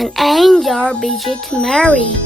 an angel visit Mary.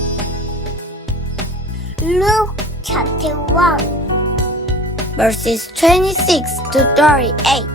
Luke chapter 1. Verses 26 to 38.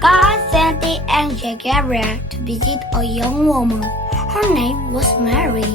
God sent the angel Gabriel to visit a young woman. Her name was Mary.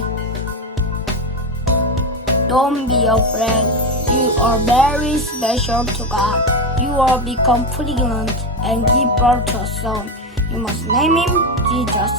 Don't be afraid. You are very special to God. You will become pregnant and give birth to a son. You must name him Jesus.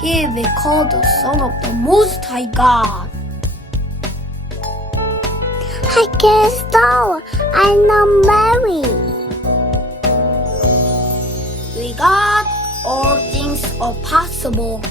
He will be called the Son of the Most High God. I guess so. I know Mary. With God, all things are possible.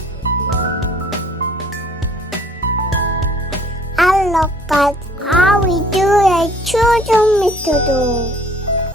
I love God. I will do a chosen me to do.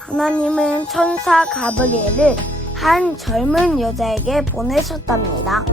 하나님은 천사 가브리엘을 한 젊은 여자에게 보내셨답니다.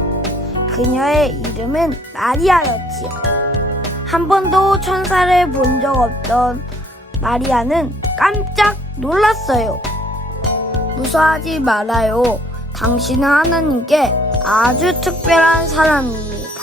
그녀의 이름은 마리아였지요. 한 번도 천사를 본 적 없던 마리아는 깜짝 놀랐어요. 무서워하지 말아요. 당신은 하나님께 아주 특별한 사람입니다.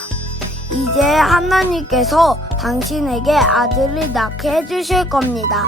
이제 하나님께서 당신에게 아들을 낳게 해주실 겁니다.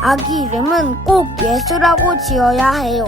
아기 이름은 꼭 예수라고 지어야 해요.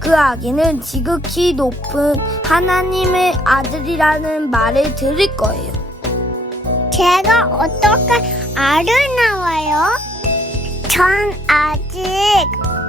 그 아기는 지극히 높은 하나님의 아들이라는 말을 들을 거예요. 제가 어떻게 알을 나와요? 전 아직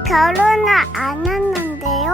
결혼을 안 했는데요.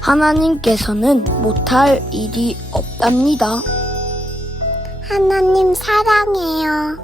하나님께서는 못할 일이 없답니다. 하나님 사랑해요.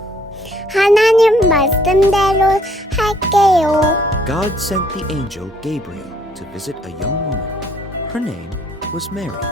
하나님 말씀대로 할게요. God sent the angel Gabriel to visit a young woman. Her name was Mary.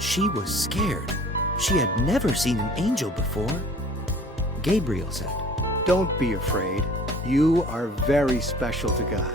She was scared. She had never seen an angel before. Gabriel said, Don't be afraid. You are very special to God.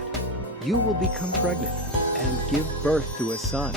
You will become pregnant and give birth to a son.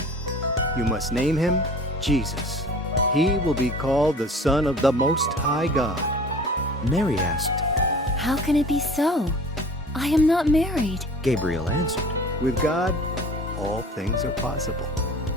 You must name him Jesus. He will be called the Son of the Most High God. Mary asked, How can it be so? I am not married. Gabriel answered, With God, all things are possible.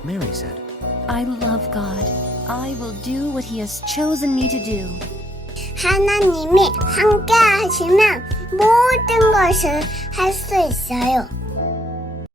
Mary said, I love God. I will do what He has chosen me to do. 하나님이 함께 하시면 모든 것을 할 수 있어요.